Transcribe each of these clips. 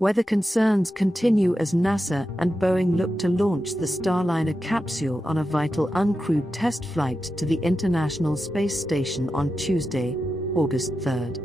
Weather concerns continue as NASA and Boeing look to launch the Starliner capsule on a vital uncrewed test flight to the International Space Station on Tuesday, August 3rd.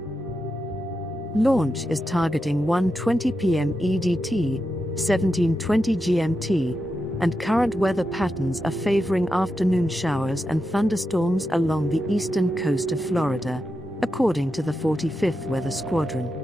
Launch is targeting 1:20 p.m. EDT, 1720 GMT, and current weather patterns are favoring afternoon showers and thunderstorms along the eastern coast of Florida, according to the 45th Weather Squadron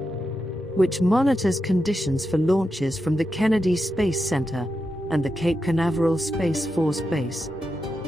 which monitors conditions for launches from the Kennedy Space Center and the Cape Canaveral Space Force Base.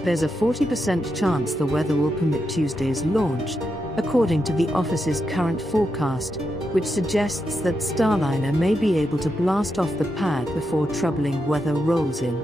There's a 40% chance the weather will permit Tuesday's launch, according to the office's current forecast, which suggests that Starliner may be able to blast off the pad before troubling weather rolls in.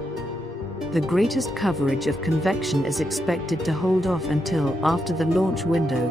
The greatest coverage of convection is expected to hold off until after the launch window,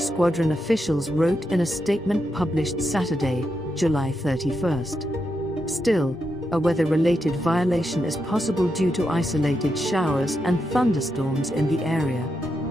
squadron officials wrote in a statement published Saturday, July 31st. Still, a weather related violation is possible due to isolated showers and thunderstorms in the area,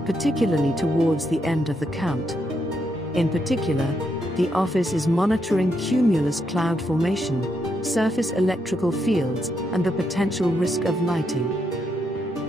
particularly towards the end of the count. In particular, the office is monitoring cumulus cloud formation, surface electrical fields, and the potential risk of lighting.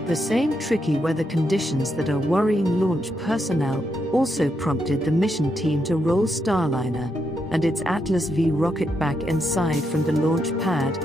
The same tricky weather conditions that are worrying launch personnel also prompted the mission team to roll Starliner and its Atlas V rocket back inside from the launch pad,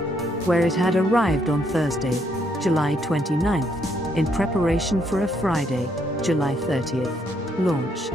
where it had arrived on Thursday, July 29th, in preparation for a Friday, July 30th, launch.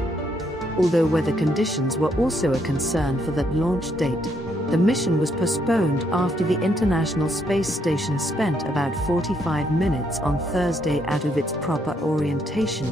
Although weather conditions were also a concern for that launch date, the mission was postponed after the International Space Station spent about 45 minutes on Thursday out of its proper orientation,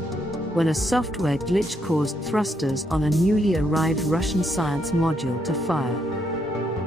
when a software glitch caused thrusters on a newly arrived Russian science module to fire.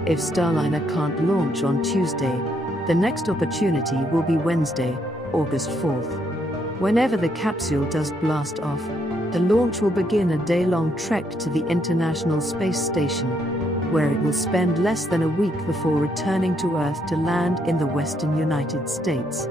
If Starliner can't launch on Tuesday, the next opportunity will be Wednesday, August 4th. Whenever the capsule does blast off, the launch will begin a day long trek to the International Space Station where it will spend less than a week before returning to Earth to land in the western United States.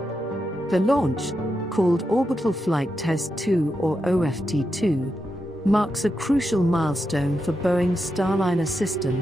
The launch, called Orbital Flight Test 2 or OFT 2, marks a crucial milestone for Boeing's Starliner system,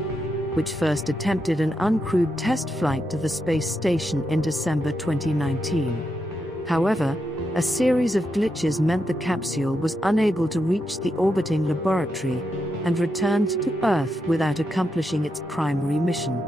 which first attempted an uncrewed test flight to the space station in December 2019. However, a series of glitches meant the capsule was unable to reach the orbiting laboratory and returned to Earth without accomplishing its primary mission.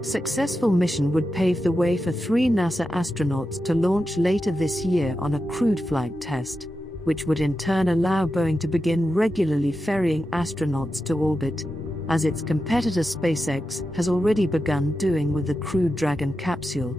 Successful mission would pave the way for three NASA astronauts to launch later this year on a crewed flight test, which would in turn allow Boeing to begin regularly ferrying astronauts to orbit, as its competitor SpaceX has already begun doing with the Crew Dragon capsule.